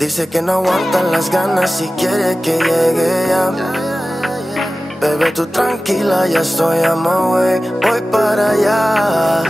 Dice que no aguantan las ganas y quiere que llegue ya. Bebé, tú tranquila, ya estoy a my way, voy para allá.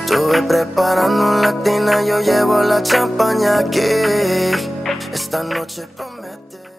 Estuve preparando un latina, yo llevo la champaña aquí. Esta noche promete.